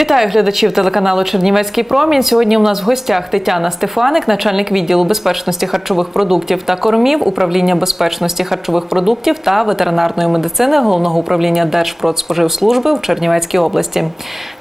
Вітаю глядачів телеканалу Чернівецький промінь. Сьогодні у нас в гостях Тетяна Стефаник, начальник відділу безпечності харчових продуктів та кормів, управління безпечності харчових продуктів та ветеринарної медицини головного управління Держпродспоживслужби в Чернівецькій області.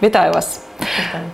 Вітаю вас.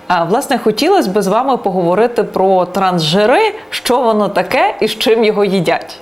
А власне хотілося б з вами поговорити про трансжири, що воно таке і з чим його їдять.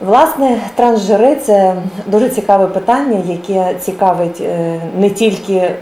Власне, трансжири це дуже цікаве питання, яке цікавить е, не тільки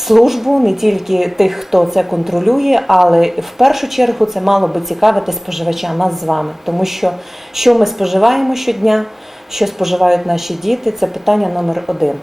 службу, не тільки тих, хто це контролює, але в першу чергу це мало би цікавити споживача, нас з вами. Тому що що ми споживаємо щодня, що споживають наші діти, це питання номер один.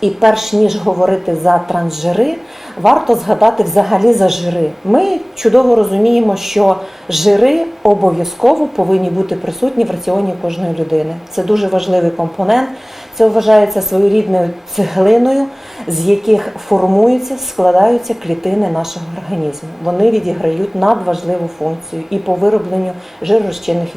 І перш ніж говорити за трансжири, варто згадати взагалі за жири. Ми чудово розуміємо, що жири обов'язково повинні бути присутні в раціоні кожної людини. Це дуже важливий компонент. Це вважається своєрідною цеглиною, з яких формуються, складаються клітини нашого організму. Вони відіграють надважливу функцію і по виробленню жиророзчинних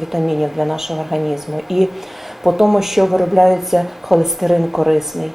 вітамінів для нашого організму, і по тому, що виробляється холестерин корисний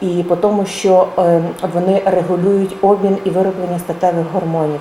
і по тому, що е, вони регулюють обмін і вироблення статевих гормонів.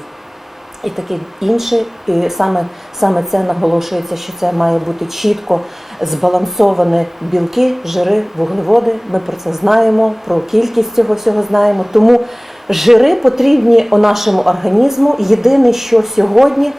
І таке інше, і саме, саме це наголошується, що це має бути чітко збалансовані білки, жири, вуглеводи. Ми про це знаємо, про кількість цього всього знаємо. Тому жири потрібні у нашому організму. Єдине, що сьогодні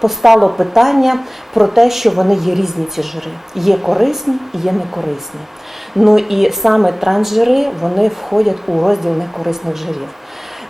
постало питання про те, що вони є різні ці жири. Є корисні і є некорисні. Ну і саме трансжири вони входять у розділ некорисних жирів.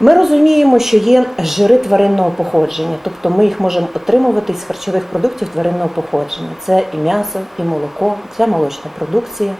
Ми розуміємо, що є жири тваринного походження, тобто ми їх можемо отримувати з харчових продуктів тваринного походження. Це і м'ясо, і молоко, це молочна продукція.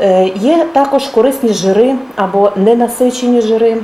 Е, Є також корисні жири або ненасичені жири.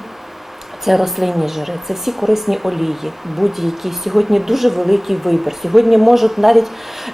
Це рослинні жири, це всі корисні олії, будь-які. Сьогодні дуже великий вибір. Сьогодні можуть навіть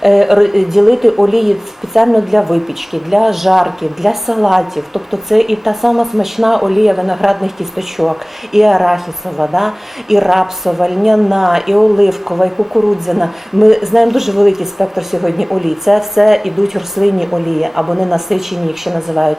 е, ділити олії спеціально для випічки, для жарки, для салатів. Тобто це і та сама смачна олія виноградних кісточок, і арахісова, да? і рапсова, льняна, і оливкова, і кукурудзяна. Ми знаємо дуже великий спектр сьогодні олій. Це все ідуть рослинні олії або ненасичені, їх ще називають.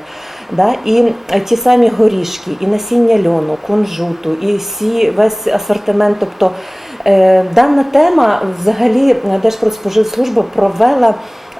Да? І е, ті самі горішки, і насіння льону, кунжуту, і всі весь асортимент. Тобто е, дана тема взагалі Держпродспоживслужба провела.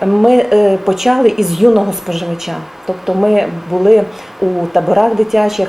Ми е, почали із юного споживача. Тобто ми були у таборах дитячих,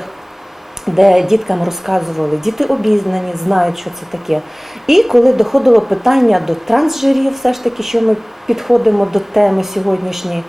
де діткам розказували, діти обізнані, знають, що це таке. І коли доходило питання до трансжирів, все ж таки, що ми підходимо до теми сьогоднішньої,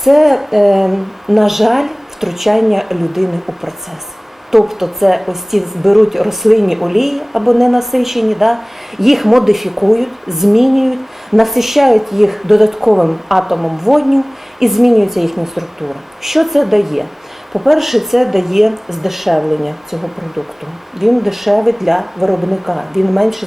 це, е, на жаль, втручання людини у процес. Тобто це ось ці зберуть рослинні олії або ненасичені, да? їх модифікують, змінюють, насищають їх додатковим атомом водню і змінюється їхня структура. Що це дає? По-перше, це дає здешевлення цього продукту. Він дешевий для виробника, він менше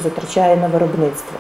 затрачає на виробництво.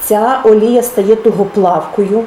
Ця олія стає тугоплавкою,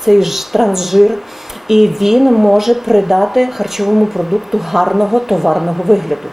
цей ж трансжир, і він може придати харчовому продукту гарного товарного вигляду.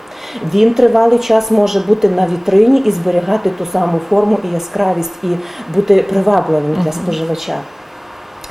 Він тривалий час може бути на вітрині і зберігати ту саму форму і яскравість, і бути привабливим для споживача.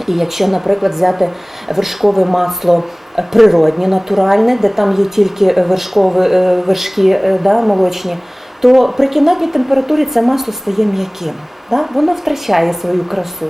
І якщо, наприклад, взяти вершкове масло е, природнє, натуральне, де там є тільки вершкові е, вершки е, да, молочні, то при кімнатній температурі це масло стає м'яким. Да? Воно втрачає свою красу.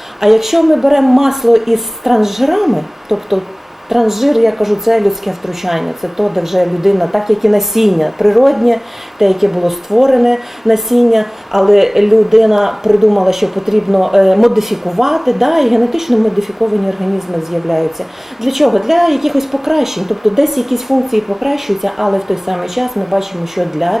А якщо ми беремо масло із трансжирами, тобто трансжир, я кажу, це людське втручання, це то, де вже людина, так як і насіння, природнє, те, яке було створене насіння, але людина придумала, що потрібно е, модифікувати, да, і генетично модифіковані організми з'являються. Для чого? Для якихось покращень, тобто десь якісь функції покращуються, але в той самий час ми бачимо, що для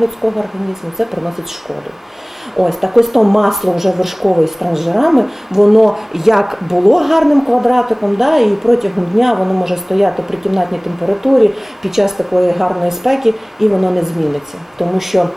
людського організму це приносить шкоду. Ось так ось то масло вже вершкове з трансжирами, воно як було гарним квадратиком, да, і протягом дня воно може стояти при кімнатній температурі під час такої гарної спеки, і воно не зміниться. Тому що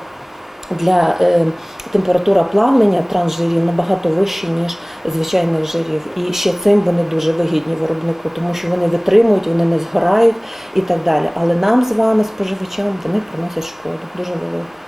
для е, температура плавлення трансжирів набагато вища, ніж звичайних жирів. І ще цим вони дуже вигідні виробнику, тому що вони витримують, вони не згорають і так далі. Але нам з вами, споживачам, вони приносять шкоду дуже велику.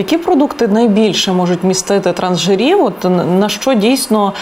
Які продукти найбільше можуть містити трансжирів? От на що дійсно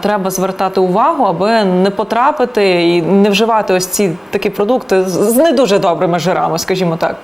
треба звертати увагу, аби не потрапити і не вживати ось ці такі продукти з не дуже добрими жирами, скажімо так.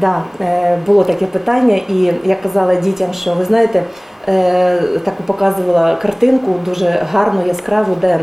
Да, е, було таке питання, і я казала дітям, що ви знаєте, е, таку показувала картинку дуже гарну, яскраву, де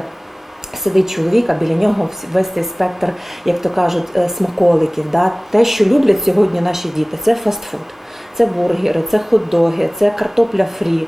сидить чоловік, а біля нього весь цей спектр, як то кажуть, е, смаколиків. Да? Те, що люблять сьогодні наші діти, це фастфуд. Це бургери, це хот-доги, це картопля фрі,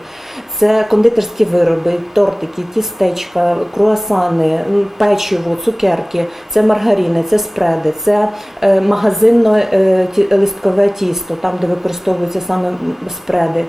це кондитерські вироби, тортики, тістечка, круасани, печиво, цукерки, це маргарини, це спреди, це е, магазинне е, листкове тісто, там де використовуються саме спреди.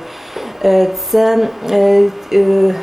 Е, Це е, е,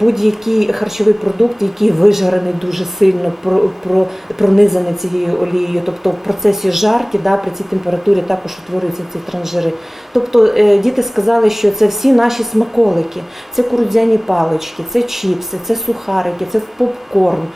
будь-який харчовий продукт, який вижарений дуже сильно, про, про, пронизаний цією олією. Тобто в процесі жарки да, при цій температурі також утворюються ці транжири. Тобто діти сказали, що це всі наші смаколики, це курудзяні палички, це чіпси, це сухарики, це попкорн.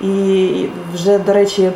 І вже, до речі,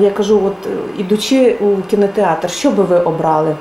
я кажу, от ідучи у кінотеатр, що би ви обрали?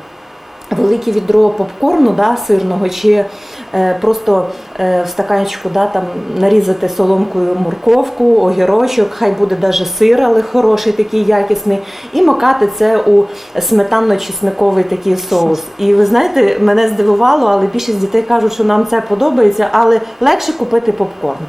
Велике відро попкорну да, сирного, чи е, просто е, в стаканчику да, там, нарізати соломкою морковку, огірочок, хай буде навіть сир, але хороший, такий якісний, і макати це у сметанно-чесниковий такий соус. І ви знаєте, мене здивувало, але більшість дітей кажуть, що нам це подобається, але легше купити попкорн.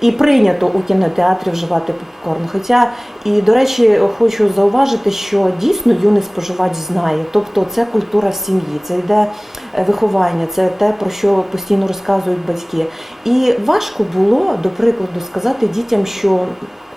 І прийнято у кінотеатрі вживати попкорн. Хоча, і до речі, хочу зауважити, що дійсно юний споживач знає, тобто це культура сім'ї, це йде е, виховання, це те, про що постійно розказують батьки. І важко було, до прикладу, сказати дітям, що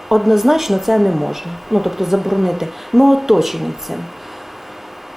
однозначно це не можна. Ну тобто заборонити. Ми оточені цим.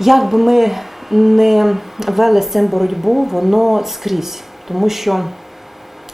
Як би ми не вели з цим боротьбу, воно скрізь, тому що.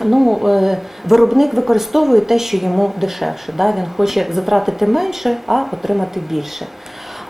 Ну, е, виробник використовує те, що йому дешевше. Да? Він хоче затратити менше, а отримати більше.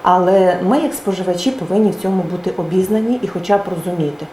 Але ми, як споживачі, повинні в цьому бути обізнані і хоча б розуміти.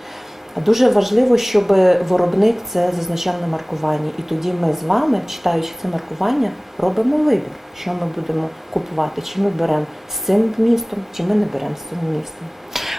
Дуже важливо, щоб виробник це зазначав на маркуванні. І тоді ми з вами, читаючи це маркування, робимо вибір, що ми будемо купувати, чи ми беремо з цим містом, чи ми не беремо з цим містом.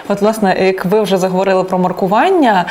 От, власне, як ви вже заговорили про маркування,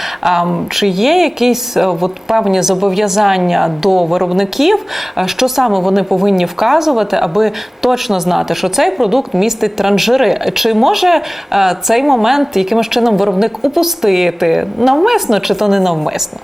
чи є якісь е, от, певні зобов'язання до виробників, е, що саме вони повинні вказувати, аби точно знати, що цей продукт містить транжири? Чи може е, цей момент якимось чином виробник упустити навмисно чи то не навмисно?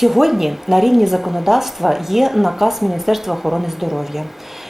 Сьогодні на рівні законодавства є наказ Міністерства охорони здоров'я,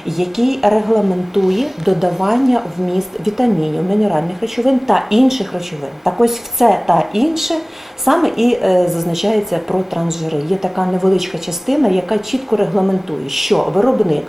який регламентує додавання в міст вітамінів, мінеральних речовин та інших речовин. Так ось в це та інше саме і е, зазначається про трансжири. Є така невеличка частина, яка чітко регламентує, що виробник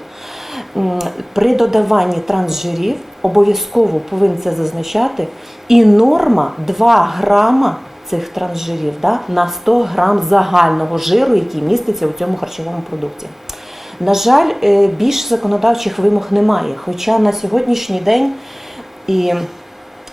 при додаванні трансжирів обов'язково повинен це зазначати, і норма 2 грама цих трансжирів да, на 100 грам загального жиру, який міститься у цьому харчовому продукті. На жаль, е, більш законодавчих вимог немає. Хоча на сьогоднішній день і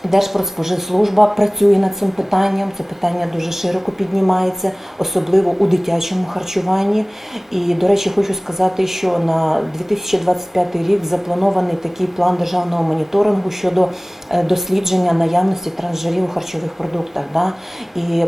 Держпродспоживслужба працює над цим питанням. Це питання дуже широко піднімається, особливо у дитячому харчуванні. І, до речі, хочу сказати, що на 2025 рік запланований такий план державного моніторингу щодо е, дослідження наявності трансжирів у харчових продуктах. Да? І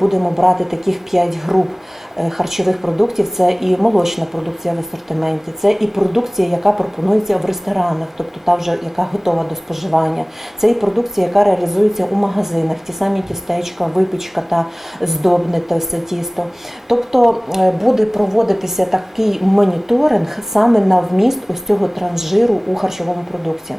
будемо брати таких 5 груп е, харчових продуктів. Це і молочна продукція в асортименті, це і продукція, яка пропонується в ресторанах, тобто та вже яка готова до споживання. Це і продукція, яка реалізується у магазинах, ті самі тістечка, випічка та здобне те все тісто. Тобто е, буде проводитися такий моніторинг саме на вміст ось цього трансжиру у харчовому продукті.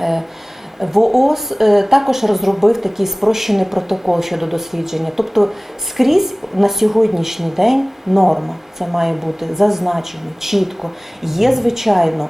Е, ВООЗ е, також розробив такий спрощений протокол щодо дослідження. Тобто скрізь на сьогоднішній день норма це має бути зазначено чітко. Є, звичайно,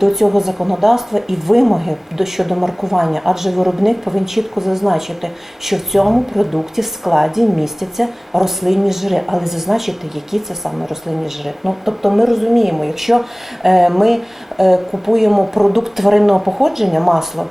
до цього законодавства і вимоги до щодо маркування, адже виробник повинен чітко зазначити, що в цьому продукті в складі містяться рослинні жири, але зазначити, які це саме рослинні жири. Ну тобто, ми розуміємо, якщо е, ми е, купуємо продукт тваринного походження, масло.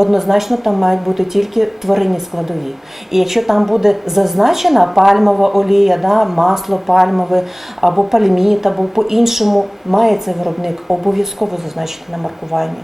Однозначно там мають бути тільки тваринні складові. І якщо там буде зазначена пальмова олія, да, масло пальмове або пальміт, або по-іншому, має це виробник обов'язково зазначити на маркуванні.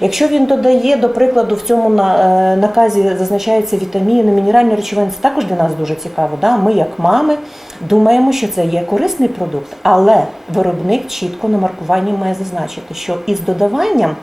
Якщо він додає, до прикладу, в цьому е, наказі зазначаються вітаміни, мінеральні речовини, це також для нас дуже цікаво. Да? Ми, як мами, думаємо, що це є корисний продукт, але виробник чітко на маркуванні має зазначити, що із додаванням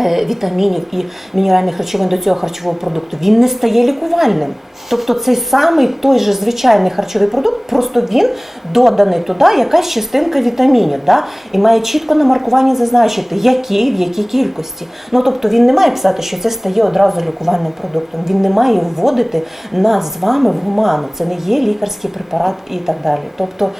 вітамінів і мінеральних речовин до цього харчового продукту, він не стає лікувальним. Тобто цей самий той же звичайний харчовий продукт, просто він доданий туди якась частинка вітамінів, да? і має чітко на маркуванні зазначити, які в якій кількості. Ну тобто він не має писати, що це стає одразу лікувальним продуктом. Він не має вводити нас з вами в гуману. Це не є лікарський препарат і так далі. Тобто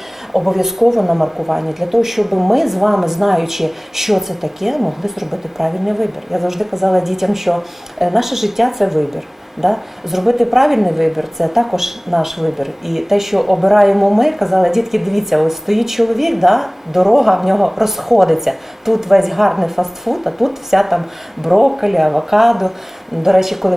обов'язково на маркуванні для того, щоб ми з вами, знаючи, що це таке, могли зробити правильний вибір. Я завжди казала дітям, що е, наше життя це вибір. Да? Зробити правильний вибір це також наш вибір. І те, що обираємо ми, казали, дітки, дивіться, ось стоїть чоловік, да? дорога в нього розходиться. Тут весь гарний фастфуд, а тут вся там брокколі, авокадо. До речі, коли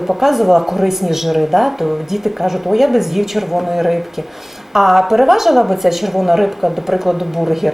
показувала корисні жири, да, то діти кажуть, о, я би з'їв червоної рибки. А переважила би ця червона рибка, до прикладу, бургер?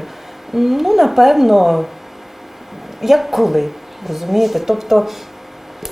Ну, напевно, як коли, розумієте? Тобто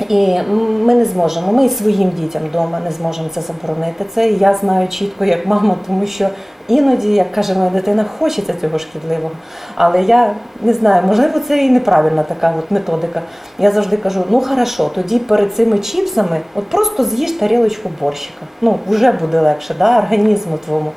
і ми не зможемо, ми і своїм дітям вдома не зможемо це заборонити. Це я знаю чітко як мама, тому що іноді, як каже моя дитина, хочеться цього шкідливого. Але я не знаю, можливо, це і неправильна така от методика. Я завжди кажу: ну хорошо, тоді перед цими чіпсами от просто з'їж тарілочку борщика. Ну, вже буде легше, да, організму твоєму.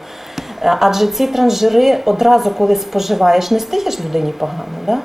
Е, Адже ці трансжири одразу, коли споживаєш, не стаєш людині погано, да?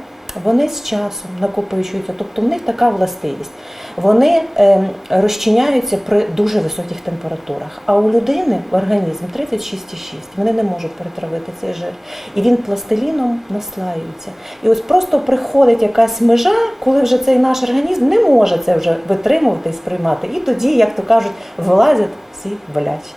Вони з часом накопичуються, тобто в них така властивість. Вони е, розчиняються при дуже високих температурах. А у людини організм 36,6, вони не можуть перетравити цей жир. І він пластиліном наслаюється. І ось просто приходить якась межа, коли вже цей наш організм не може це вже витримувати і сприймати. І тоді, як то кажуть, вилазять всі болячки.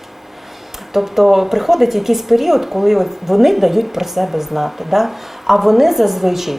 Тобто приходить якийсь період, коли вони дають про себе знати. Да? А вони зазвичай,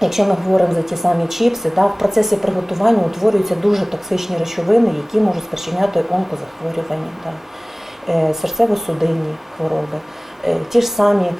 якщо ми говоримо за ті самі чіпси, да, в процесі приготування утворюються дуже токсичні речовини, які можуть спричиняти онкозахворювання, да? е, серцево-судинні хвороби, е, ті ж самі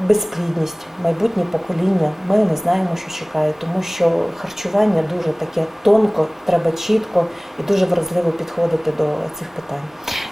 безплідність, майбутнє покоління. Ми не знаємо, що чекає, тому що харчування дуже таке тонко, треба чітко і дуже вразливо підходити до цих питань.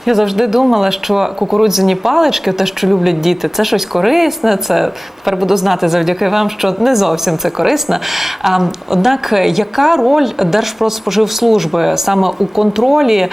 Я завжди думала, що кукурудзяні палички, те, що люблять діти, це щось корисне. Це тепер буду знати завдяки вам, що не зовсім це корисно. А, однак, яка роль Держпродспоживслужби саме у контролі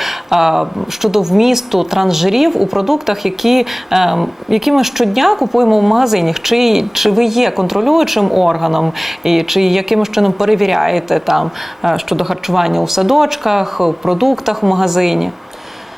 щодо вмісту трансжирів у продуктах, які, е, які ми щодня купуємо в магазині? Чи, чи ви є контролюючим органом, і чи якимось чином перевіряєте там е, щодо харчування у садочках, продуктах в магазині?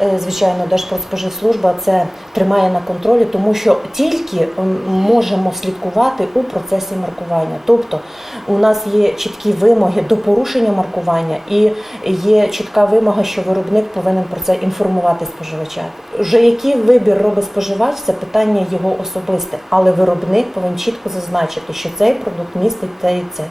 Е, Звичайно, Держпродспоживслужба це тримає на контролі, тому що тільки можемо слідкувати у процесі маркування. Тобто у нас є чіткі вимоги до порушення маркування і є чітка вимога, що виробник повинен про це інформувати споживача. Вже який вибір робить споживач, це питання його особисте, але виробник повинен чітко зазначити, що цей продукт містить те і це.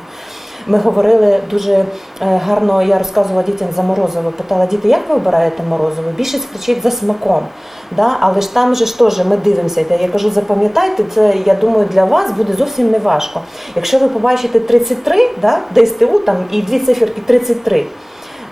Ми говорили дуже е, гарно. Я розказувала дітям за морозиво. Питала діти, як ви обираєте морозиво? Більшість кричить за смаком. Да? Але ж там же ж теж ми дивимося. Я кажу, запам'ятайте, це я думаю, для вас буде зовсім не важко. Якщо ви побачите 33, да, ДСТУ там і дві циферки 33,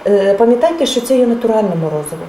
е, пам'ятайте, що це є натуральне морозиво.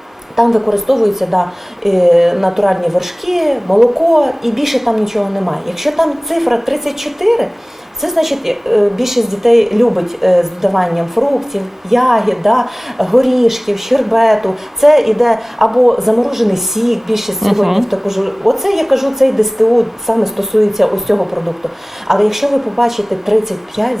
Там використовуються да, е, натуральні вершки, молоко і більше там нічого немає. Якщо там цифра 34, це значить е, більшість дітей любить е, з додаванням фруктів, ягід, да, горішків, щербету. Це іде або заморожений сік, більшість сьогодні Мгм. в таку ж. Оце я кажу, цей ДСТУ саме стосується ось цього продукту. Але якщо ви побачите 35,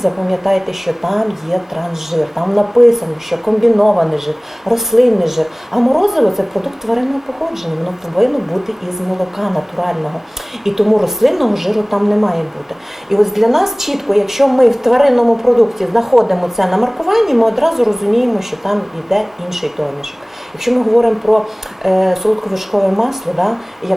запам'ятайте, що там є трансжир. Там написано, що комбінований жир, рослинний жир. А морозиво це продукт тваринного походження. Воно повинно бути із молока натурального. І тому рослинного жиру там не має бути. І ось для нас чітко, якщо ми в тваринному продукті знаходимо це на маркуванні, ми одразу розуміємо, що там йде інший домішок. Якщо ми говоримо про е, солодковершкове масло, да, я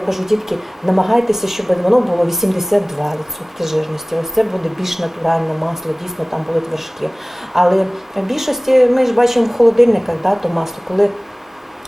кажу, дітки, намагайтеся, щоб воно було 82% жирності. Ось це буде більш натуральне масло, дійсно там будуть вершки. Але в більшості ми ж бачимо в холодильниках да, то масло, коли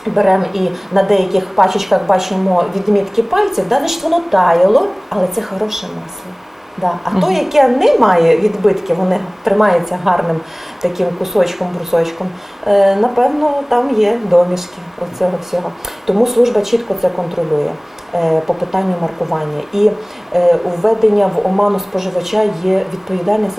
беремо і на деяких пачечках бачимо відмітки пальців, да, значить воно таяло, але це хороше масло. Да. А то, яке не має відбитків, воно тримається гарним таким кусочком, брусочком, е, напевно, там є домішки оцього всього. Тому служба чітко це контролює. Е, по питанню маркування. І е, введення в оману споживача є відповідальність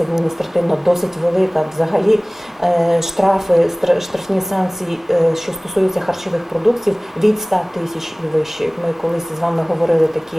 адміністративна досить велика. Взагалі е, штрафи, штрафні санкції, е, що стосуються харчових продуктів, від 100 тисяч і вище. Ми колись з вами говорили такі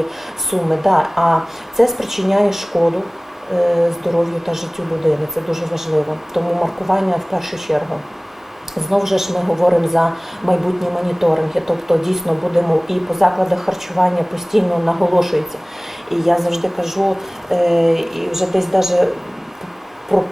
суми. Да. А це спричиняє шкоду е, здоров'ю та життю людини. Це дуже важливо. Тому маркування в першу чергу. Знову ж ми говоримо за майбутні моніторинги, тобто дійсно будемо і по закладах харчування постійно наголошується. І я завжди кажу, е, і вже десь даже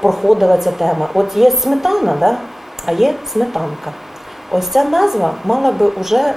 проходила ця тема. От є сметана, да? а є сметанка. Ось ця назва мала би вже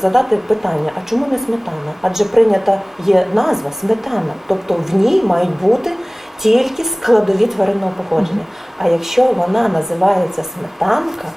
задати питання: а чому не сметана? Адже прийнята є назва сметана, тобто в ній мають бути тільки складові тваринного походження. А якщо вона називається сметанка,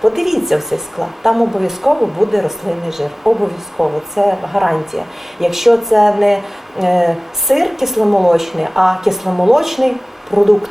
подивіться цей склад, там обов'язково буде рослинний жир. Обов'язково, це гарантія. Якщо це не е, сир кисломолочний, а кисломолочний продукт,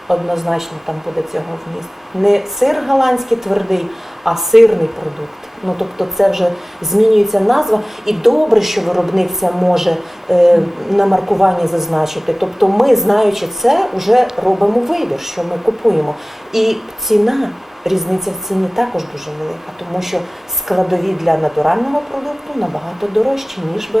однозначно там буде цього вміст. Не сир голландський твердий, а сирний продукт. Ну тобто це вже змінюється назва, і добре, що виробник це може е, на маркуванні зазначити. Тобто, ми, знаючи це, вже робимо вибір, що ми купуємо. І ціна, різниця в ціні також дуже велика, тому що складові для натурального продукту набагато дорожчі, ніж би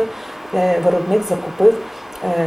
е, виробник закупив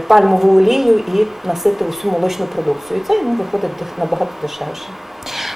пальмову олію і насити усю молочну продукцію. І це йому виходить набагато дешевше.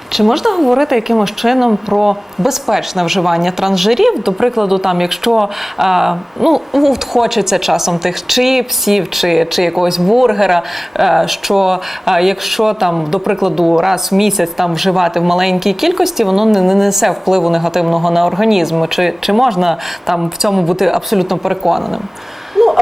Чи можна говорити якимось чином про безпечне вживання трансжирів? До прикладу, там, якщо е, ну от хочеться часом тих чипсів чи, чи якогось бургера, е, що е, якщо там, до прикладу, раз в місяць там вживати в маленькій кількості, воно не, не несе впливу негативного на організм. Чи, чи можна там в цьому бути абсолютно переконаним?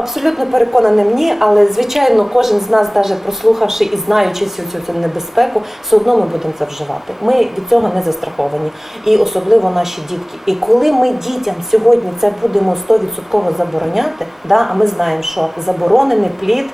Абсолютно переконаним ні, але звичайно, кожен з нас, навіть прослухавши і знаючи всю цю небезпеку, все одно ми будемо це вживати. Ми від цього не застраховані, і особливо наші дітки. І коли ми дітям сьогодні це будемо 100% забороняти, да, а ми знаємо, що заборонений плід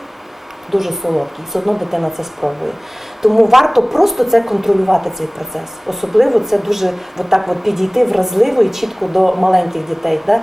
дуже солодкий, все одно дитина це спробує. Тому варто просто це контролювати цей процес. Особливо це дуже от так от підійти вразливо і чітко до маленьких дітей. Да?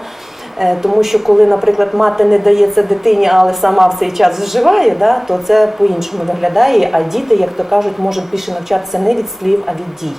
Е, Тому що коли, наприклад, мати не дає це дитині, але сама в цей час вживає, да, то це по-іншому виглядає. А діти, як то кажуть, можуть більше навчатися не від слів, а від дій.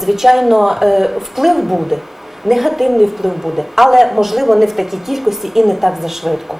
Звичайно, е, вплив буде, негативний вплив буде, але можливо не в такій кількості і не так зашвидко.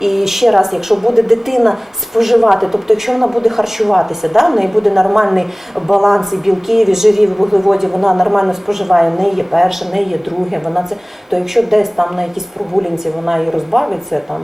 І ще раз, якщо буде дитина споживати, тобто якщо вона буде харчуватися, да, в неї буде нормальний баланс і білків, і жирів, вуглеводів, вона нормально споживає, в неї є перше, в неї є друге, вона це, то якщо десь там на якійсь прогулянці вона і розбавиться там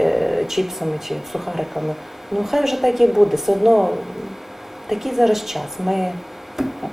е, чіпсами чи сухариками, ну хай вже так і буде. Все одно такий зараз час. Ми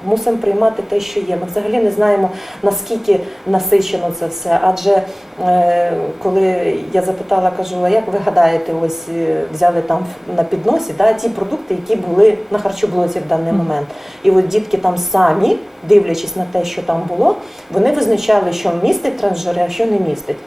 мусимо приймати те, що є. Ми взагалі не знаємо, наскільки насичено це все. Адже е, коли я запитала, кажу, а як ви гадаєте, ось е, взяли там на підносі да, ті продукти, які були на харчоблоці в даний момент. І от дітки там самі, дивлячись на те, що там було, вони визначали, що містить трансжири, а що не містить.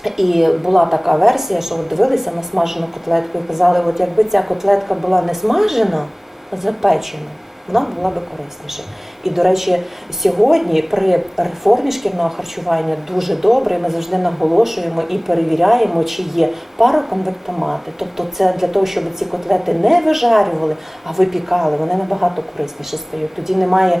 І була така версія, що от дивилися на смажену котлетку і казали, от якби ця котлетка була не смажена, а запечена, вона була би корисніша. І, до речі, сьогодні при реформі шкільного харчування дуже добре. Ми завжди наголошуємо і перевіряємо, чи є пароконвектомати. Тобто, це для того, щоб ці котлети не вижарювали, а випікали. Вони набагато корисніше стають. Тоді немає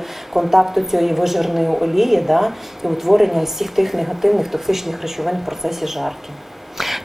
контакту цієї вижирної олії, да, і утворення всіх тих негативних токсичних речовин в процесі жарки.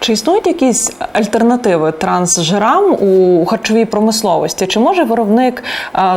Чи існують якісь альтернативи трансжирам у харчовій промисловості? Чи може виробник,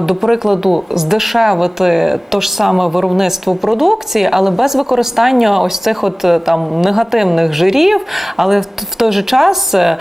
до прикладу, здешевити то ж саме виробництво продукції, але без використання ось цих от е, там негативних жирів, але в той же час е,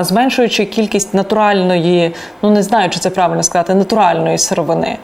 зменшуючи кількість натуральної, ну не знаю, чи це правильно сказати, натуральної сировини?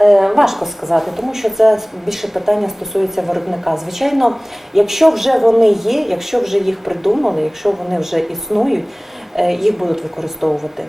Е, Важко сказати, тому що це більше питання стосується виробника. Звичайно, якщо вже вони є, якщо вже їх придумали, якщо вони вже існують, е, їх будуть використовувати.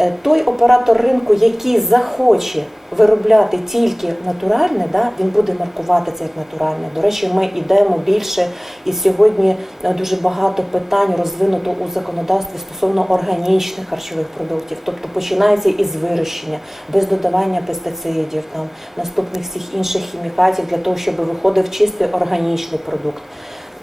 Е, Той оператор ринку, який захоче виробляти тільки натуральне, да, він буде маркувати це як натуральне. До речі, ми йдемо більше, і сьогодні е, дуже багато питань розвинуто у законодавстві стосовно органічних харчових продуктів, тобто починається із вирощення, без додавання пестицидів, там наступних всіх інших хімікатів для того, щоб виходив чистий органічний продукт.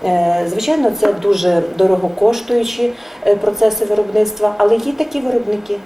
Е, Звичайно, це дуже дорогокоштуючі е, процеси виробництва, але є такі виробники.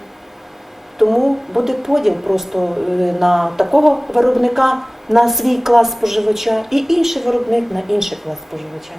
Тому буде поділ просто е, на такого виробника на свій клас споживача і інший виробник на інший клас споживача.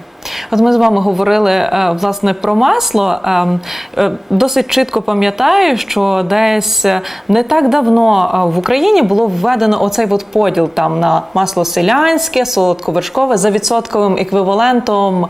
От ми з вами говорили е, власне про масло. Ем, е, Досить чітко пам'ятаю, що десь е, не так давно в Україні було введено оцей от поділ там на масло селянське, солодковершкове за відсотковим еквівалентом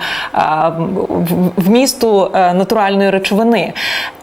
вмісту натуральної речовини.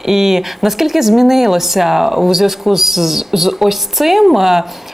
І наскільки змінилося у зв'язку з, з ось цим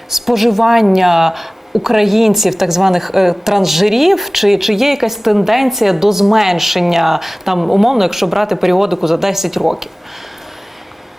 споживання українців, так званих е, трансжирів, чи, чи є якась тенденція до зменшення там умовно, якщо брати періодику за 10 років?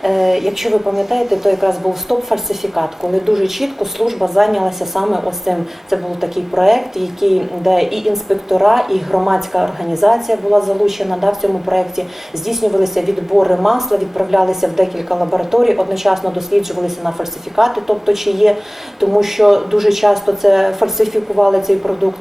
Е, Якщо ви пам'ятаєте, то якраз був стоп-фальсифікат, коли дуже чітко служба зайнялася саме ось цим. Це був такий проект, який де і інспектора, і громадська організація була залучена да, в цьому проекті. Здійснювалися відбори масла, відправлялися в декілька лабораторій, одночасно досліджувалися на фальсифікати, тобто чи є, тому що дуже часто це фальсифікували цей продукт.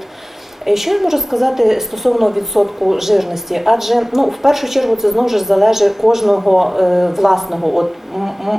Е, Що я можу сказати стосовно відсотку жирності? Адже ну в першу чергу це знову ж залежить кожного е, власного, от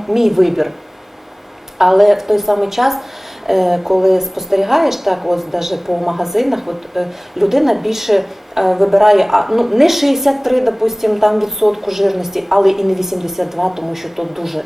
мій вибір. Але в той самий час, е, коли спостерігаєш так, ось даже по магазинах, от людина більше вибирає ну не 63, допустим, там відсотку жирності, але і не 82, тому що то дуже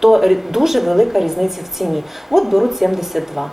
то дуже велика різниця в ціні. От беруть 72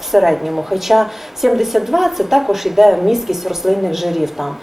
в середньому. Хоча 72 це також іде місткість рослинних жирів там.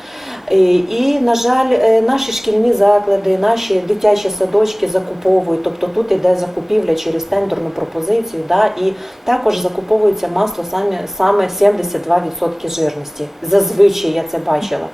І, і, на жаль, е, наші шкільні заклади, наші дитячі садочки закуповують, тобто тут іде закупівля через тендерну пропозицію, да, і також закуповується масло саме, саме 72% жирності. Зазвичай я це бачила.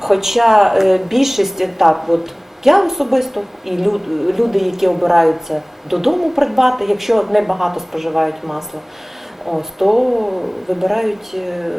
Хоча е, більшість так, от я особисто і люд- люди, які обираються додому придбати, якщо не багато споживають масла, ось то вибирають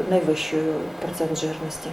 найвищу найвищий процент жирності.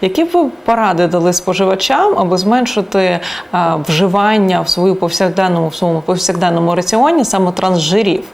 Які б ви поради дали споживачам, аби зменшити е, вживання в свою повсякденному в своєму повсякденному раціоні саме трансжирів?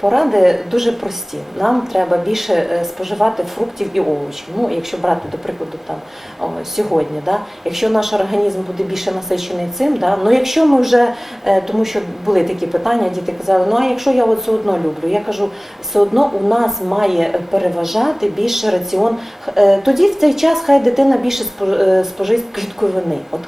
Поради дуже прості. Нам треба більше е, споживати фруктів і овочів. Ну, якщо брати до прикладу там о, сьогодні, да? якщо наш організм буде більше насичений цим, да? ну якщо ми вже, е, тому що були такі питання, діти казали, ну а якщо я от все одно люблю, я кажу, все одно у нас має переважати більше раціон. Е, Тоді в цей час хай дитина більше спо- спожить клітковини. От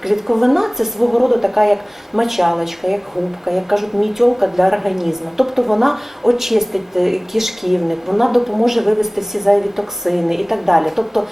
клітковина це свого роду така як мочалочка, як губка, як кажуть, мітьолка для організму. Тобто вона очистить е, кишківник, вона допоможе вивести всі зайві токсини і так далі. Тобто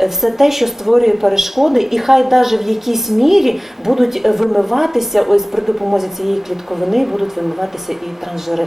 е, все те, що створює перешкоди, і хай навіть в якійсь мірі будуть е, вимиватися, ось при допомозі цієї клітковини будуть вимиватися і транжири.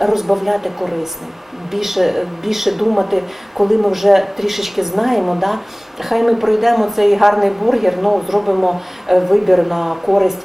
Розбавляти корисним, більше, більше думати, коли ми вже трішечки знаємо, да, хай ми пройдемо цей гарний бургер, ну зробимо вибір на користь.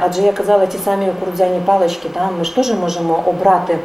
Адже я казала, ті самі кукурудзяні палички, да, ми ж теж можемо обрати.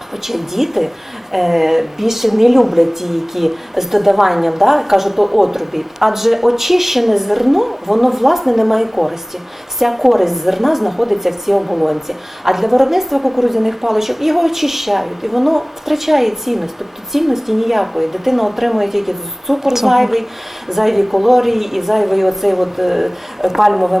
Хоча діти е, більше не люблять ті, які з додаванням, да, кажуть, то отрубі. Адже очищене зерно, воно власне не має користі. Вся користь зерна знаходиться в цій оболонці. А для виробництва кукурудзяних паличок його очищають, і воно втрачає цінність. Тобто цінності ніякої. Дитина отримує тільки цукор зайвий, зайві калорії і зайве оцей от, е, пальмове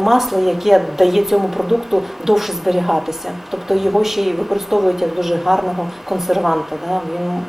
масло, яке дає цьому продукту довше зберігатися. Тобто його ще й використовують як дуже гарного консерванта. Да? Він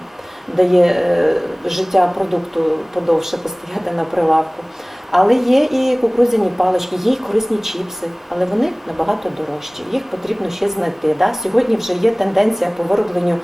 дає е, життя продукту подовше постояти на прилавку. Але є і кукурудзяні палички, є і корисні чіпси, але вони набагато дорожчі. Їх потрібно ще знайти. Да? Сьогодні вже є тенденція по виробленню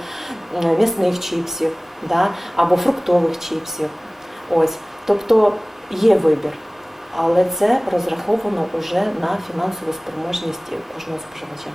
м'ясних чіпсів да? або фруктових чіпсів. Ось, тобто є вибір, але це розраховано вже на фінансову спроможність кожного споживача.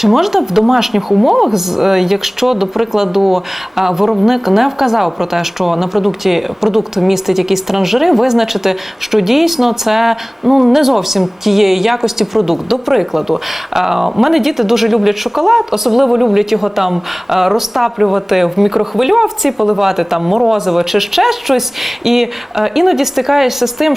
Чи можна в домашніх умовах, е, якщо, до прикладу, е, виробник не вказав про те, що на продукті продукт містить якісь транжири, визначити, що дійсно це ну не зовсім тієї якості продукт. До прикладу, е, у мене діти дуже люблять шоколад, особливо люблять його там е, розтаплювати в мікрохвильовці, поливати там морозиво чи ще щось. І е, іноді стикаєшся з тим,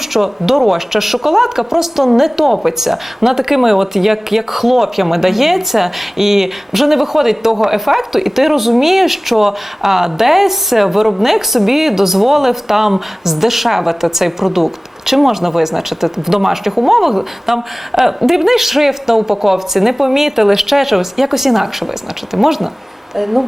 що дорожча шоколадка просто не топиться. Вона такими, от як, як хлоп'ями дається. І вже не виходить того ефекту, і ти розумієш, що а, десь виробник собі дозволив там здешевити цей продукт. Чи можна визначити в домашніх умовах там е, дрібний шрифт на упаковці, не помітили ще чогось, якось інакше визначити можна? Е, Ну,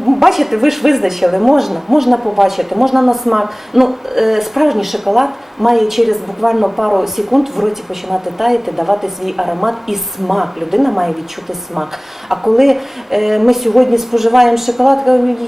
бачите, ви ж визначили, можна, можна побачити, можна на смак. Ну, е, справжній шоколад має через буквально пару секунд в роті починати таяти, давати свій аромат і смак. Людина має відчути смак. А коли е, ми сьогодні споживаємо шоколад,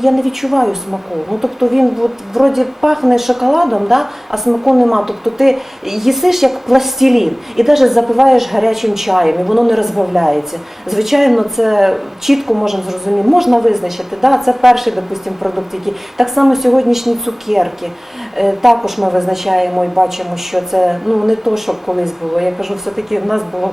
я не відчуваю смаку. Ну, тобто він вроді пахне шоколадом, да, а смаку нема. Тобто ти їсиш як пластилін і навіть запиваєш гарячим чаєм, і воно не розбавляється. Звичайно, це чітко можемо зрозуміти, можна визначити. Да, це перший, допустим, продукт, який так само сьогоднішні цукерки. Е, Також ми визначаємо бачимо, що це ну не то, що колись було. Я кажу, все-таки в нас було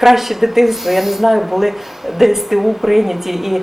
краще дитинство. Я не знаю, були ДСТУ прийняті і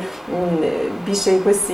більше якось.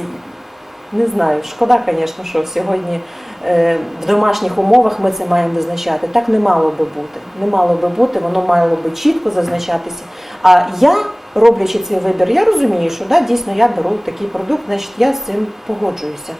Не знаю, шкода, звісно, що сьогодні е, в домашніх умовах ми це маємо визначати. Так не мало би бути. Не мало би бути, воно мало би чітко зазначатися. А я, роблячи цей вибір, я розумію, що да, дійсно я беру такий продукт, значить я з цим погоджуюся.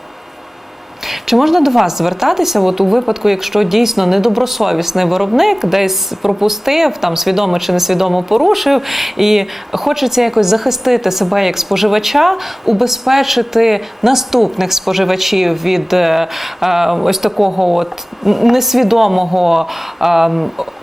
Чи можна до вас звертатися, от у випадку, якщо дійсно недобросовісний виробник десь пропустив, там свідомо чи несвідомо порушив, і хочеться якось захистити себе як споживача, убезпечити наступних споживачів від е, е, ось такого от несвідомого. е,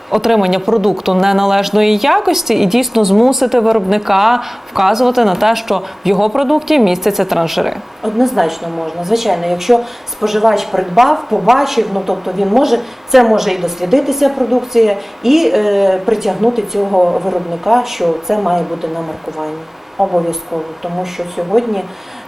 Отримання продукту неналежної якості і дійсно змусити виробника вказувати на те, що в його продукті містяться транжири. Однозначно можна. Звичайно, якщо споживач придбав, побачив, ну тобто він може, це може і дослідитися продукція, і е, притягнути цього виробника, що це має бути на маркуванні. Обов'язково, тому що сьогодні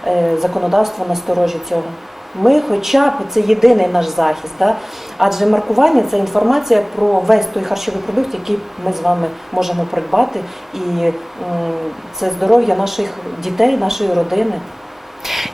е, законодавство насторожі цього. Ми, хоча б це єдиний наш захист, да? адже маркування це інформація про весь той харчовий продукт, який ми з вами можемо придбати, і це здоров'я наших дітей, нашої родини.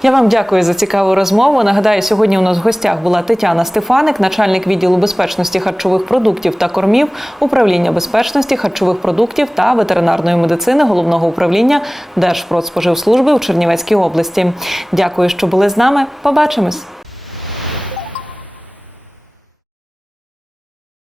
Я вам дякую за цікаву розмову. Нагадаю, сьогодні у нас в гостях була Тетяна Стефаник, начальник відділу безпечності харчових продуктів та кормів, управління безпечності харчових продуктів та ветеринарної медицини головного управління Держпродспоживслужби у Чернівецькій області. Дякую, що були з нами. Побачимось.